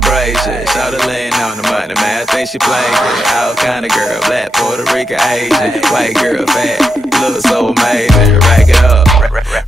celebration. Shout it laying on the money, man. I think she playing it. All kind of girl, black, Puerto Rican, Asian, white girl, fat, look so amazing. Rack it up,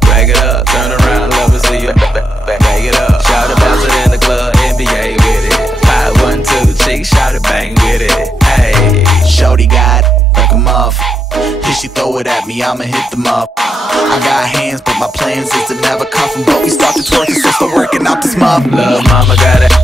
rack it up, turn around, love to see you. Back it up, shout it, bounce it in the club, NBA with it. Five, one, two, chick, shout it, bang with it. Hey, Shorty got like a muff. Then she throw it at me, I'ma hit them up. I got hands, but my plans is to never cuff 'em. But we start to twerking, so start working out this muff. Lil' mama got it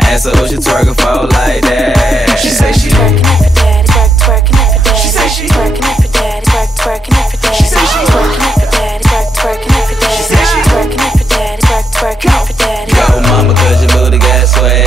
it and dump it. and so she twerking for like that. She say she's twerking it for daddy, twerk, twerking it for daddy. She say she's twerking it for daddy, twerk, twerking it for daddy. She say she's twerking it for daddy, twerk, twerking it for daddy. She say she's twerking it for daddy, twerk, twerking it for daddy. Yo, mama, cause your booty got swag.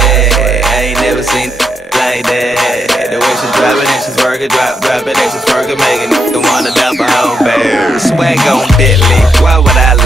I ain't never seen it like that. The way she drop it and she's working, drop, drop it and she's working, making it wanna dump a whole bag. Swag on Bentley, why would I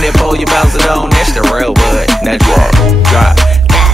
And then pull your bounce it on, that's the real wood. Now drop, drop,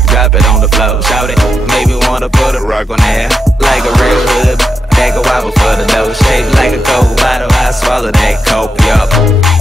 drop it on the floor. Shout it, maybe wanna put a rock on there. Like a real hood, take a wobble for the nose. Shaped like a coke bottle, I swallow that coke, yup.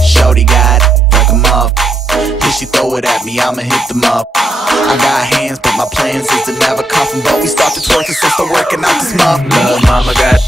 Shorty got like a muff. Then she throw it at me, I'ma hit them up. I got hands, but my plans is to never cuff 'em. But we start to twerking, so start working out this muff. Lil' mama got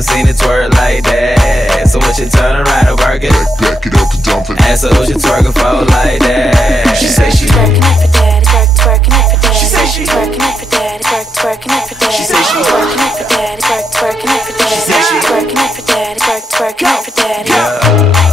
never seen it twerk like that. So when she turn around and work it, Back it up and dump it. and so she twerking for like that. She say she's twerking it for daddy, twerk, twerking it for daddy. She say she's twerking it for daddy, twerk, twerking it for daddy. She say she's twerking it for daddy, twerk, twerking it for daddy. She say she's twerking it for daddy, twerk, twerking it for daddy.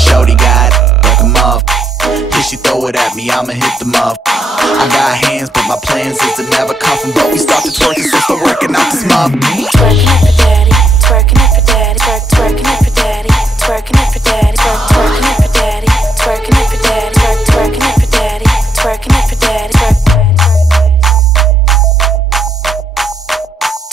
Shorty got like a muff. Then she throw it at me, I'ma hit them up. I got hands, but my plans is to never cuff 'em. But we start to twerking, so start working out this muff. Twerking it for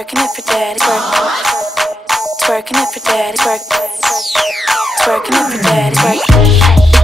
Twerking it for daddy, twerk. Twerking it for daddy, twerk. Twerking it for daddy.